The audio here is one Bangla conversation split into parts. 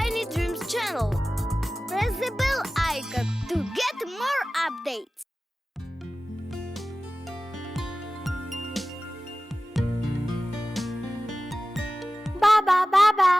Tiny Dreams channel. Press the bell icon to get more updates. বাবা বাবা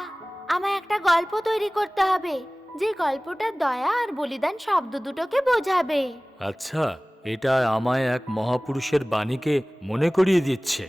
আমায় একটা গল্প তৈরি করতে হবে যে গল্পটা দয়া আর বলিদান শব্দ দুটোকে বোঝাবে আচ্ছা এটা আমায় এক মহাপুরুষের বাণীকে মনে করিয়ে দিচ্ছে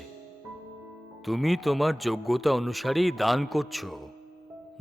তুমি তোমার যোগ্যতা অনুসারেই দান করছ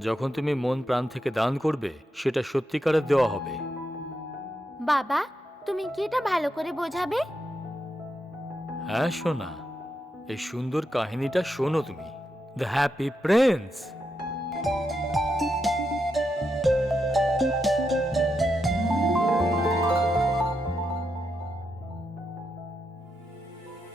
যখন তুমি মন প্রাণ থেকে দান করবে সেটা সত্যিকারের দেওয়া হবে। বাবা তুমি কি এটা ভালো করে বোঝাবে? হ্যাঁ শোনা এই সুন্দর কাহিনীটা শোনো তুমি। দ্য হ্যাপি প্রিন্স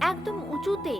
একদম উঁচুতে।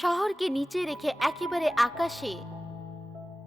শহরকে নিচে রেখে একেবারে আকাশে।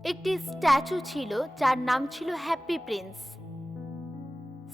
একটি স্ট্যাচু ছিল যার নাম ছিল হ্যাপি প্রিন্স।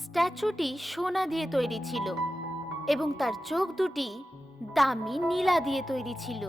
স্ট্যাচুটি সোনা দিয়ে তৈরি ছিল এবং তার চোখ দুটি দামি নীলা দিয়ে তৈরি ছিল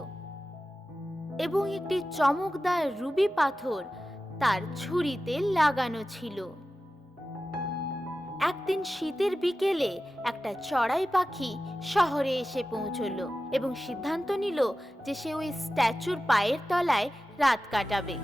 এবং একটি চমকদার রুবি পাথর তার ছুরিতে লাগানো ছিল। একদিন শীতের বিকেলে একটা চড়াই পাখি শহরে এসে পৌঁছলো এবং সিদ্ধান্ত নিল যে সে ওই স্ট্যাচুর পায়ের তলায় রাত কাটাবে।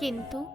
কিন্তু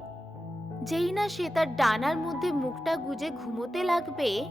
যেই না সে তার ডানার মধ্যে মুখটা গুজে ঘুমোতে লাগবে,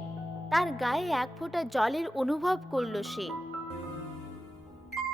তার গায়ে এক ফোঁটা জলের অনুভব করল সে।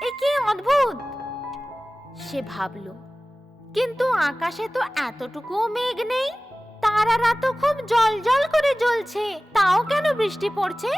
এ কি অদ্ভুত! সে ভাবল। কিন্তু আকাশে তো এতটুকুও মেঘ নেই তারারা তো খুব জল জল করে জ্বলছে, তাও কেন বৃষ্টি পড়ছে?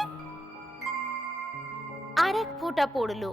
আর এক ফোঁটা পড়ল,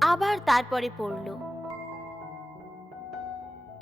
আবার তারপরে পড়ল।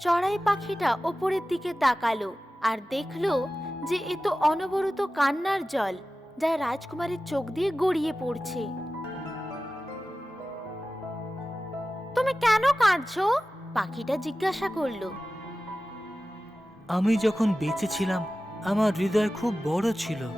চড়াই পাখিটা ওপরের দিকে তাকালো আর দেখল যে এ তো অনবরত কান্নার জল যা রাজকুমারের চোখ দিয়ে গড়িয়ে পড়ছে। তুমি কেন কাঁদছো? পাখিটা জিজ্ঞাসা করল। আমি যখন বেঁচে ছিলাম আমার হৃদয় খুব বড় ছিল।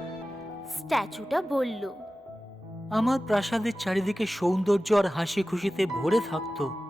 স্ট্যাচুটা বলল। আমার প্রাসাদের চারিদিকে সৌন্দর্য আর হাসি খুশিতে ভরে থাকতো।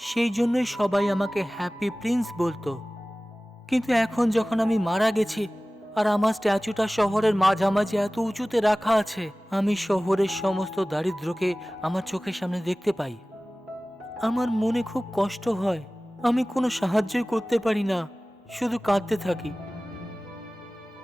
সেই জন্যই সবাই আমাকে হ্যাপি প্রিন্স বলতো। কিন্তু এখন যখন আমি মারা গেছি আর আমার স্ট্যাচুটা শহরের মাঝামাঝি এত উঁচুতে রাখা আছে আমি শহরের সমস্ত দারিদ্রকে আমার চোখের সামনে দেখতে পাই। আমার মনে খুব কষ্ট হয় আমি কোনো সাহায্যই করতে পারি না শুধু কাঁদতে থাকি।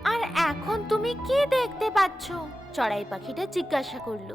আর এখন তুমি কি দেখতে পাচ্ছ? চড়াই পাখিটা জিজ্ঞাসা করল।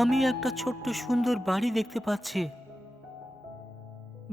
আমি একটা ছোট্ট সুন্দর বাড়ি দেখতে পাচ্ছি।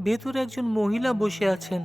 ভেতরে একজন মহিলা বসে আছেন।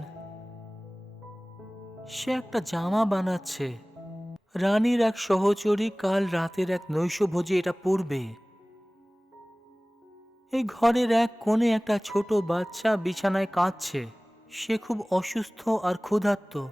সে একটা জামা বানাচ্ছে। রানীর এক সহচরী কাল রাতের এক নৈশভোজে এটা পড়বে এই ঘরের এক কোণে একটা ছোট বাচ্চা বিছানায় কাঁদছে। সে খুব অসুস্থ আর ক্ষুধার্ত।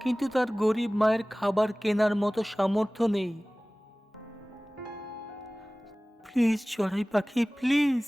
কিন্তু তার গরিব মায়ের খাবার কেনার মতো সামর্থ্য নেই। প্লিজ চড়াই পাখি, প্লিজ।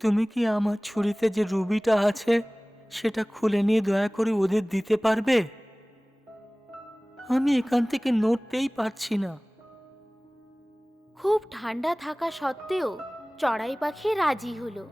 তুমি কি আমার ছুরিতে যে রুবিটা আছে, সেটা খুলে নিয়ে দয়া করে ওদের দিতে পারবে? আমি এখান থেকে নড়তেই পারছি না। খুব ঠান্ডা থাকা সত্ত্বেও চড়াই পাখি রাজি হলো।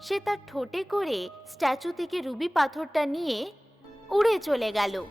সে তার ঠোঁটে করে স্ট্যাচু থেকে রুবি পাথরটা নিয়ে উড়ে চলে গেল।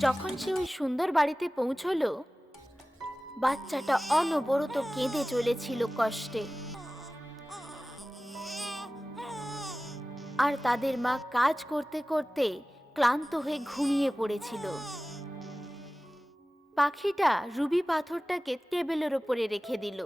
যখন সে ওই সুন্দর বাড়িতে পৌঁছলো বাচ্চাটা অনবরত কেঁদে চলেছিল কষ্টে। আর তাদের মা কাজ করতে করতে ক্লান্ত হয়ে ঘুমিয়ে পড়েছিল। পাখিটা রুবি পাথরটাকে টেবিলের ওপরে রেখে দিল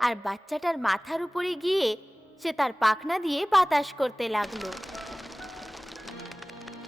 আর বাচ্চাটার মাথার উপরে গিয়ে সে তার পাখনা দিয়ে বাতাস করতে লাগল।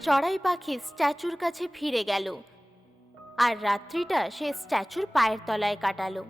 চড়াই পাখি স্ট্যাচুর কাছে ফিরে গেল আর রাত্রিটা সে স্ট্যাচুর পায়ের তলায় কাটালো।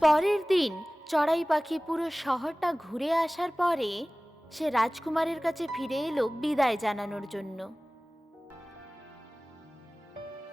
পরের দিন চড়াই পাখি পুরো শহরটা ঘুরে আসার পরে সে রাজকুমারের কাছে ফিরে এলো বিদায় জানানোর জন্য।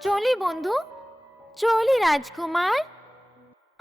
চলি বন্ধু, চলি রাজকুমার।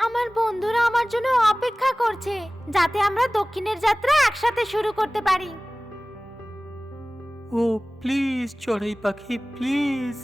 আমার বন্ধুরা আমার জন্য অপেক্ষা করছে, যাতে আমরা দক্ষিণের যাত্রা একসাথে শুরু করতে পারি। ও, প্লিজ, চড়াই পাখি, প্লিজ।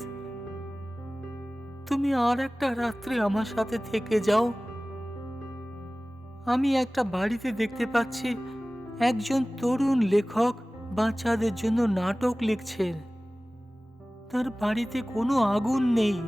তুমি আর একটা রাত্রে আমার সাথে থেকে যাও। আমি একটা বাড়িতে দেখতে পাচ্ছি, একজন তরুণ লেখক বাচ্চাদের জন্য নাটক লিখছেন। তার বাড়িতে কোনো আগুন নেই।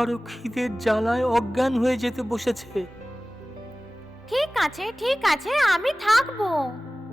আরও খিদের জ্বালায় অজ্ঞান হয়ে যেতে বসেছে। ঠিক আছে ঠিক আছে আমি থাকব।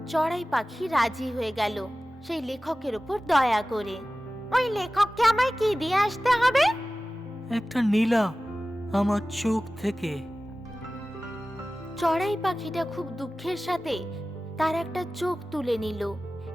চড়াই পাখি রাজি হয়ে গেল সেই লেখকের উপর দয়া করে। ওই লেখককে আমায় কি দিয়ে আসতে হবে? একটা নীলা আমার চোখ থেকে। চড়াই পাখিটা খুব দুঃখের সাথে তার একটা চোখ তুলে নিল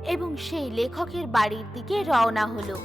এবং সেই লেখকের বাড়ির দিকে রওনা হলো।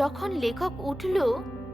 যখন লেখক উঠল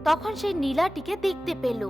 তখন সে নীলাটিকে দেখতে পেল।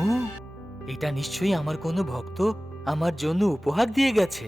ও এটা নিশ্চয়ই আমার কোনো ভক্ত আমার জন্য উপহার দিয়ে গেছে।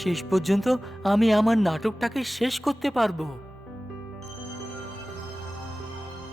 শেষ পর্যন্ত আমি আমার নাটকটাকে শেষ করতে পারব।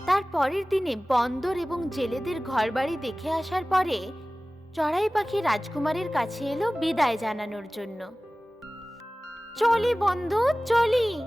তার পরের দিনে বন্দর এবং জেলেদের ঘরবাড়ি দেখে আসার পরে চড়াই পাখি রাজকুমারের কাছে এলো বিদায় জানানোর জন্য। চলি বন্ধু চলি।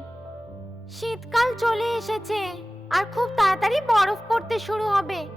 শীতকাল চলে এসেছে আর খুব তাড়াতাড়ি বরফ পড়তে শুরু হবে।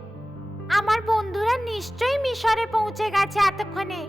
আমার বন্ধুরা নিশ্চয়ই মিশরে পৌঁছে গেছে এতক্ষণে।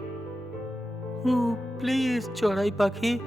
ও প্লিজ চড়াই পাখি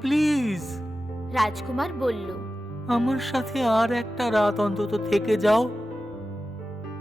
প্লিজ। রাজকুমার বলল আমার সাথে আর একটা রাত অন্তত থেকে যাও।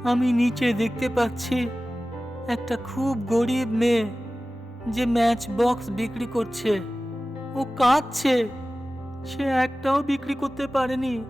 আমি নিচে দেখতে পাচ্ছি একটা খুব গরিব মেয়ে যে ম্যাচ বক্স বিক্রি করছে। ও কাঁদছে। সে একটাও বিক্রি করতে পারেনি।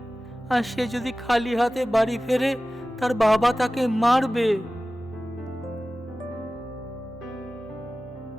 আর সে যদি খালি হাতে বাড়ি ফেরে, তার বাবা তাকে মারবে।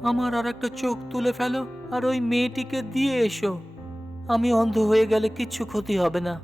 আমার আর একটা চোখ তুলে ফেলো আর ওই মেয়েটিকে দিয়ে এসো। আমি অন্ধ হয়ে গেলে কিচ্ছু ক্ষতি হবে না।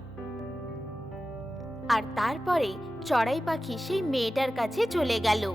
আর তারপরে চড়াই পাখি সেই মেয়েটার কাছে চলে গেল।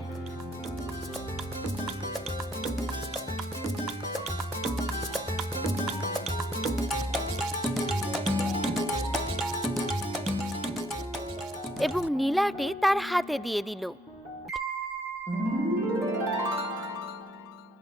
এবং নীলাটি তার হাতে দিয়ে দিল।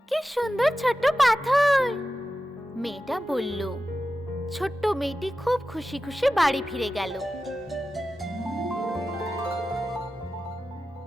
কি সুন্দর ছোট্ট পাথর! মেয়েটা বলল। ছোট্ট মেয়েটি খুব খুশি খুশি বাড়ি ফিরে গেল।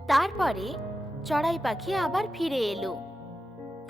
তারপরে চড়াই পাখি আবার ফিরে এলো।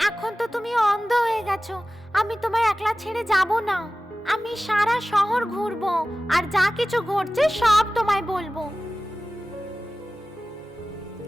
এখন তো তুমি অন্ধ হয়ে গেছো, আমি তোমায় একলা ছেড়ে যাব না। আমি সারা শহর ঘুরবো, আর যা কিছু ঘটছে সব তোমায় বলব।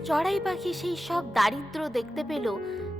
চড়াই পাখি সেই সব দারিদ্র দেখতে পেল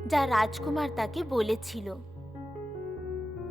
যা রাজকুমার তাকে বলেছিল।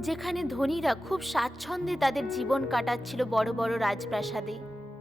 যেখানে ধনীরা খুব স্বাচ্ছন্দ্যে তাদের জীবন কাটাচ্ছিল বড় বড় রাজপ্রাসাদে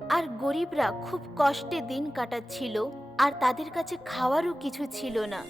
আর গরিবরা খুব কষ্টে দিন কাটাচ্ছিল আর তাদের কাছে খাওয়ারও কিছু ছিল না।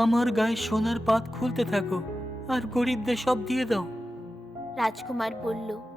আমার গায়ে সোনার পাত খুলতে থাকো আর গরিবদের সব দিয়ে দাও। রাজকুমার বলল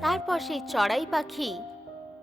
তারপর সেই চড়াই পাখি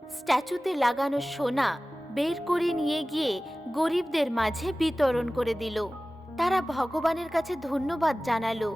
স্ট্যাচুতে লাগানো সোনা বের করে নিয়ে গিয়ে গরিবদের মাঝে বিতরণ করে দিল। তারা ভগবানের কাছে ধন্যবাদ জানালো,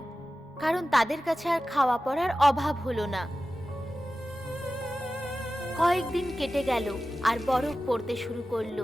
কারণ তাদের কাছে আর খাওয়া পড়ার অভাব হলো না। কয়েকদিন কেটে গেল আর বরফ পড়তে শুরু করল।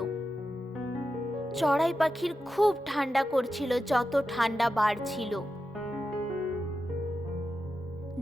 চড়াই পাখির খুব ঠান্ডা করছিল, যত ঠান্ডা বাড়ছিল।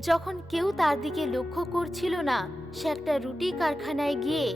যখন কেউ তার দিকে লক্ষ্য করছিল না, সে একটা রুটি কারখানায় গিয়ে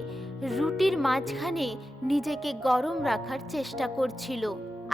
রুটির মাঝখানে নিজেকে গরম রাখার চেষ্টা করছিল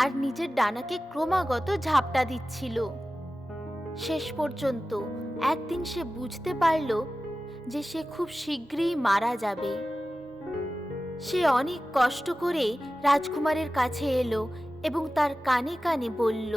আর নিজের ডানাকে ক্রমাগত ঝাপটা দিচ্ছিল। শেষ পর্যন্ত একদিন সে বুঝতে পারল যে সে খুব শীঘ্রই মারা যাবে। সে অনেক কষ্ট করে রাজকুমারের কাছে এলো এবং তার কানে কানে বলল,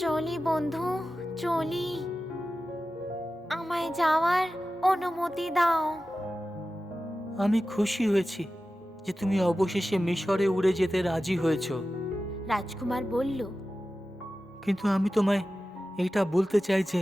চলি বন্ধু চলি। আমায় যাওয়ার অনুমতি দাও। আমি খুশি হয়েছি যে তুমি অবশেষে মিশরে উড়ে যেতে রাজি হয়েছ। রাজকুমার বলল কিন্তু আমি তোমায় এটা বলতে চাই যে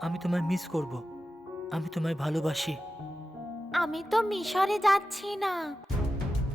আমি তোমায় মিস করব। আমি তোমায় ভালোবাসি। আমি তো মিশরে যাচ্ছি না।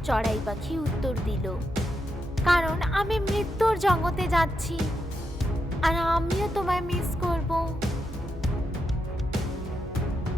চড়াই পাখি উত্তর দিল কারণ আমি মৃত্যুর জগতে যাচ্ছি। আর আমিও তোমায় মিস করব।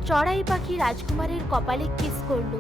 চড়াই পাখি রাজকুমারের কপালে কিস করল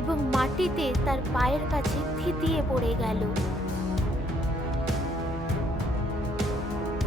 এবং মাটিতে তার পায়ের কাছে থিতিয়ে পড়ে গেল।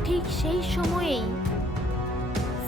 ঠিক সেই সময়েই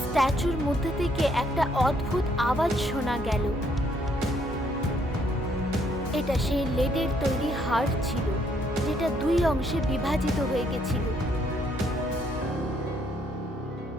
স্ট্যাচুর মধ্যে থেকে একটা অদ্ভুত আওয়াজ শোনা গেল। এটা সেই লেডের তৈরি হার্ট ছিল, যেটা দুই অংশে বিভাজিত হয়ে গেছিল।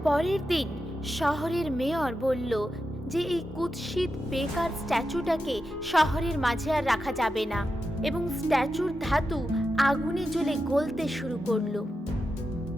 পরের দিন শহরের মেয়র বলল যে এই কুৎসিত বেকার স্ট্যাচুটাকে শহরের মাঝে আর রাখা যাবে না এবং স্ট্যাচুর ধাতু আগুনে জ্বলে গলতে শুরু করল।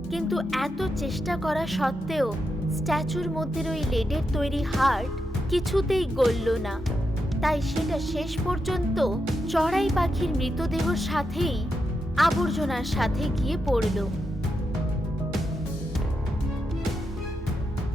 কিন্তু এত চেষ্টা করা সত্ত্বেও স্ট্যাচুর মধ্যে ওই লেডের তৈরি হার্ট কিছুতেই গলল না। তাই সেটা শেষ পর্যন্ত চড়াই পাখির মৃতদেহর সাথেই আবর্জনার সাথে গিয়ে পড়ল।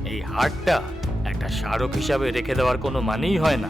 এই হারটা একটা স্মারক হিসাবে রেখে দেওয়ার কোনো মানেই হয় না।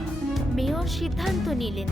মেয়র সিদ্ধান্ত নিলেন।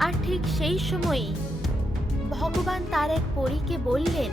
আর ঠিক সেই সময়ই ভগবান তার এক পরীকে বললেন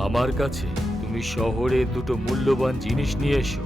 আমার কাছে তুমি শহরে দুটো মূল্যবান জিনিস নিয়ে এসো।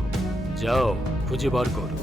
যাও খুঁজে বার করো।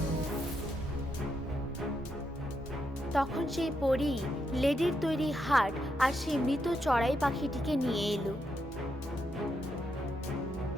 তখন সেই পরি লেডির তৈরি হাট আর সেই মৃত চড়াই পাখিটিকে নিয়ে এলো।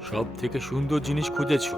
সব থেকে সুন্দর জিনিস খুঁজেছো?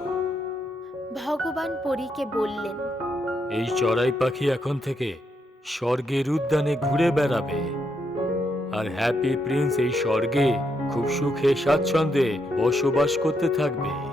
ভগবান পরীকে বললেন এই চড়াই পাখি এখন থেকে স্বর্গের উদ্যানে ঘুরে বেড়াবে। আর হ্যাপি প্রিন্স এই স্বর্গে খুব সুখে স্বাচ্ছন্দ্যে বসবাস করতে থাকবে।